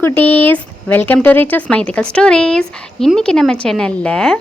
குட்டீஸ். Welcome to riches mythical stories இன்றைக்கி நம்ம சேனலில்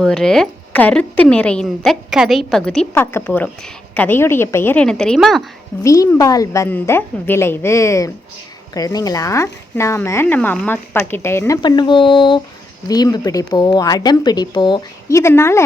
ஒரு கருத்து நிறைந்த கதை பகுதி பார்க்க போகிறோம் கதையுடைய பெயர் என்ன தெரியுமா? வீம்பால் வந்த விளைவு. குழந்தைங்களா நாம் நம்ம அம்மா அப்பா கிட்ட என்ன பண்ணுவோம்? வீம்பு பிடிப்போம் அடம் பிடிப்போம். இதனால்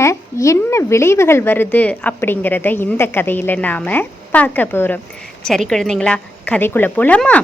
என்ன விளைவுகள் வருது அப்படிங்கிறத இந்த கதையில் நாம் பார்க்க போகிறோம் சரி குழந்தைங்களா கதைக்குள்ளே போகலாமா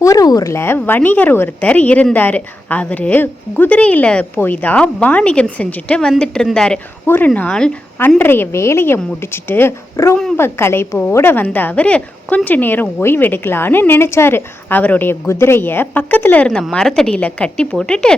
ஒரு ஊரில் வணிகர் ஒருத்தர் இருந்தார். அவர் குதிரையில் போய் தான் வாணிகம் செஞ்சுட்டு வந்துட்டு இருந்தார் ஒரு நாள் அன்றைய வேலையை முடிச்சுட்டு ரொம்ப களைப்போடு வந்த அவர் கொஞ்ச நேரம் ஓய்வெடுக்கலான்னு நினச்சாரு. அவருடைய குதிரையை பக்கத்தில் இருந்த மரத்தடியில் கட்டி போட்டுட்டு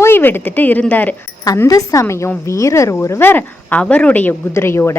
ஓய்வெடுத்துட்டு இருந்தார். அந்த சமயம் வீரர் ஒருவர் அவருடைய குதிரையோட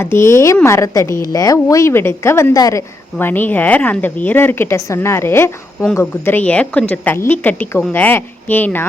அதே மரத்தடியில் ஓய்வெடுக்க வந்தார். வணிகர் அந்த வீரர்கிட்ட சொன்னார் உங்கள் குதிரையை கொஞ்சம் தள்ளி கட்டிக்கோங்க. ஏன்னா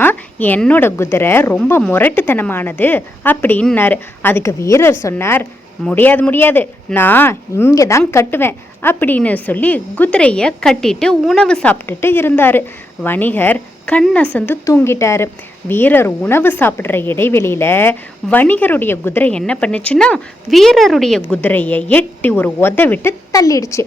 என்னோட குதிரை ரொம்ப முரட்டுத்தனமானது அப்படின்னார். அதுக்கு வீரர் சொன்னார் முடியாது முடியாது. நான் இங்கே தான் கட்டுவேன் அப்படின்னு சொல்லி குதிரையை கட்டிட்டு உணவு சாப்பிட்டுட்டு இருந்தார். வணிகர் கண்ணசந்து தூங்கிட்டாரு. வீரர் உணவு சாப்பிட்ற இடைவெளியில் வணிகருடைய குதிரை என்ன பண்ணுச்சுன்னா வீரருடைய குதிரையை எட்டி ஒரு உத விட்டு தள்ளிடுச்சு.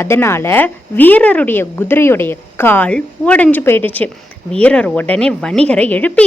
அதனால் வீரருடைய குதிரையுடைய கால் உடஞ்சு போயிடுச்சு. வீரர் உடனே வணிகரை எழுப்பி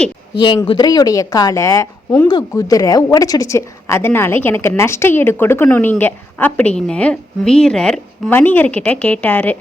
என் குதிரையுடைய காலை உங்கள் குதிரை உடச்சிடுச்சு. அதனால் எனக்கு நஷ்ட ஈடு கொடுக்கணும் நீங்கள் அப்படின்னு வீரர் வணிகர்கிட்ட கேட்டார்.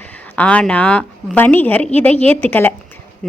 ஆனால் வணிகர் இதை ஏற்றுக்கலை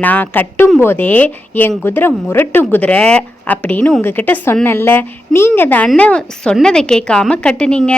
நான் கட்டும்போதே என் குதிரை முரட்டு குதிரை அப்படின்னு உங்ககிட்ட சொன்னேன்ல. நீங்கள் தானே சொன்னதை கேட்காம கட்டுனீங்க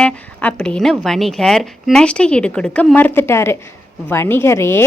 அப்படின்னு வணிகர் நஷ்ட ஈடு கொடுக்க மறுத்துட்டாரு. வணிகரே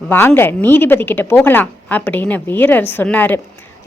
வாங்க நீதிபதி கிட்ட போகலாம் அப்படின்னு வீரர் சொன்னார்.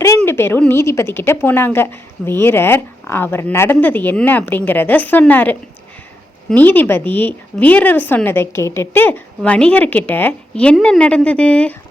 ரெண்டு பேரும் நீதிபதி கிட்ட போனாங்க. வீரர் அவர் நடந்தது என்ன அப்படிங்கிறத சொன்னார். நீதிபதி வீரர் சொன்னதை கேட்டுட்டு வணிகர்கிட்ட என்ன நடந்தது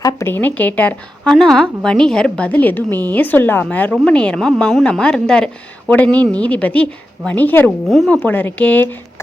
அப்படின்னு கேட்டார். ஆனால் வணிகர் பதில் எதுவுமே சொல்லாமல் ரொம்ப நேரமாக மௌனமாக இருந்தார். உடனே நீதிபதி வணிகர் ஊமை போல இருக்கே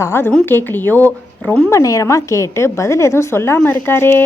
காதும் கேட்கலையோ ரொம்ப நேரமாக கேட்டு பதில் எதுவும் சொல்லாமல் இருக்காரே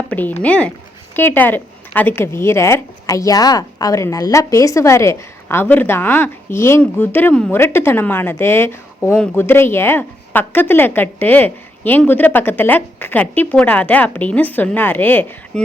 அப்படின்னு கேட்டார். அதுக்கு வீரர் ஐயா அவர் நல்லா பேசுவார். அவர் தான் என் குதிரை முரட்டுத்தனமானது. உன் குதிரையை பக்கத்தில் கட்டு என் குதிரை பக்கத்தில் கட்டி போடாத அப்படின்னு சொன்னார்.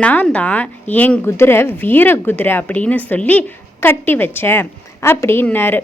நான் தான் என் குதிரை வீர குதிரை அப்படின்னு சொல்லி கட்டி வச்சேன் அப்படின்னாரு.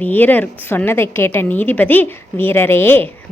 வீரர் சொன்னதை கேட்ட நீதிபதி வீரரே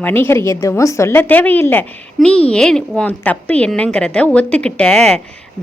வணிகர் எதுவும் சொல்ல தேவையில்லை. நீ ஏன் உன் தப்பு என்னங்கிறத ஒத்துக்கிட்ட?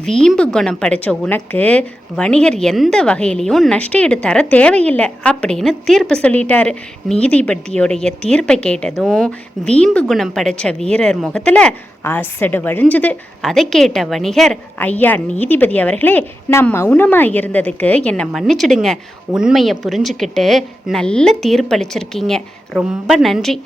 வீம்பு குணம் படைச்ச உனக்கு வணிகர் எந்த வகையிலையும் நஷ்ட தர தேவையில்லை அப்படின்னு தீர்ப்பு சொல்லிட்டாரு. நீதிபதியோடைய தீர்ப்பை கேட்டதும் வீம்பு குணம் படைத்த வீரர் முகத்தில் அசடு வழிஞ்சுது. அதை கேட்ட வணிகர் ஐயா நீதிபதி அவர்களே நான் மௌனமாக இருந்ததுக்கு என்னை மன்னிச்சிடுங்க. உண்மையை புரிஞ்சுக்கிட்டு நல்ல தீர்ப்பளிச்சிருக்கீங்க. ரொம்ப நன்றி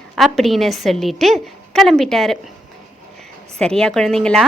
அப்படின்னு சொல்லிட்டு கிளம்பிட்டாரு. சரியா குழந்தைங்களா?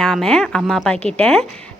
நாம் அம்மா அப்பா கிட்ட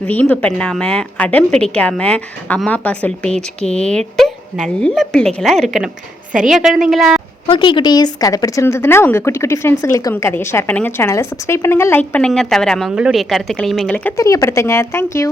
வீம்பு பண்ணாமல் அடம் பிடிக்காமல் அம்மா அப்பா சொல் பேச்சு கேட்டு நல்ல பிள்ளைகளாக இருக்கணும். சரியா குழந்தைங்களா? ஓகே குட்டீஸ் கதை பிடிச்சிருந்ததுன்னா உங்கள் குட்டி குட்டி ஃப்ரெண்ட்ஸுகளுக்கும் கதையை ஷேர் பண்ணுங்கள் சேனலை சப்ஸ்கிரைப் பண்ணுங்கள் லைக் பண்ணுங்கள் தவறாமல் உங்களுடைய கருத்துக்களையும் எங்களுக்கு தெரியப்படுத்துங்க. தேங்க்யூ